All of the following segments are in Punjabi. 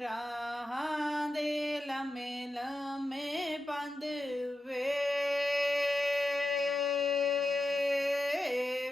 ਰਾਹਾਂ ਦੇ ਲੰਮੇ ਲੰਮੇ ਪੰਦ ਵੇ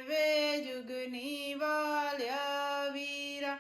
ਵੇ ਜੁਗਨੀ ਵਾਲਿਆ ਵੀਰਾ।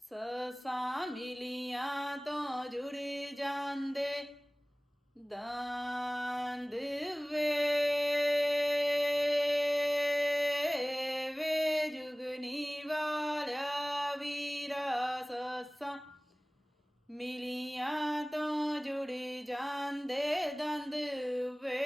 ਸਸਾਂ ਮਿਲੀਆਂ ਤੋਂ ਜੁੜ ਜਾਂਦੇ ਦਾਨ ਮਿਲੀਆਂ ਤੋਂ ਜੁੜ ਜਾਂਦੇ ਦੰਦ ਵੇ।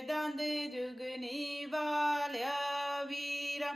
ਦੰਦ ਜੁਗਨੀ ਵਾਲਿਆ ਵੀਰਾ।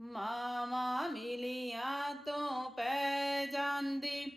ਮਾਵਾਂ ਮਿਲੀਆਂ ਤੋਂ ਪੈ ਜਾਂਦੀ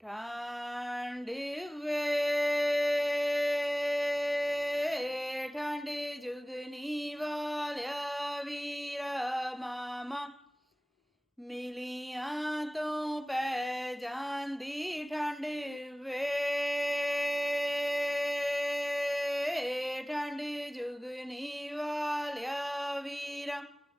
ਠੰਡ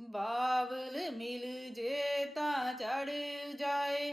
ਬਾਵਲ ਮਿਲ ਜੇ ਤਾਂ ਚੜ ਜਾਏ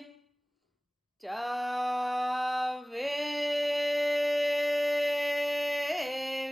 ਚਾਵੇ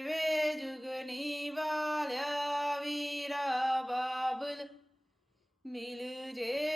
ਵੇ ਜੁਗਨੀ ਵਾਲਿਆ ਵੀਰਾ ਬਾਬਲ ਮਿਲ ਜੇ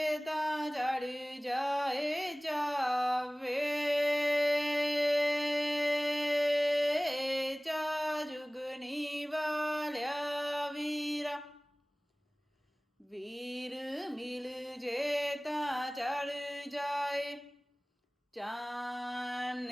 ਚਾਨ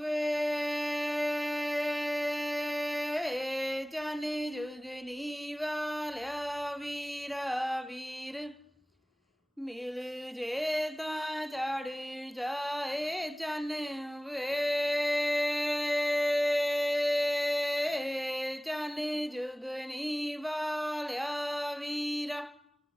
ਵੇ ਚਨ ਜੁਗਨੀ ਵਾਲਿਆ ਵੀਰਾ ਵੀਰ ਮਿਲ